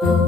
Oh.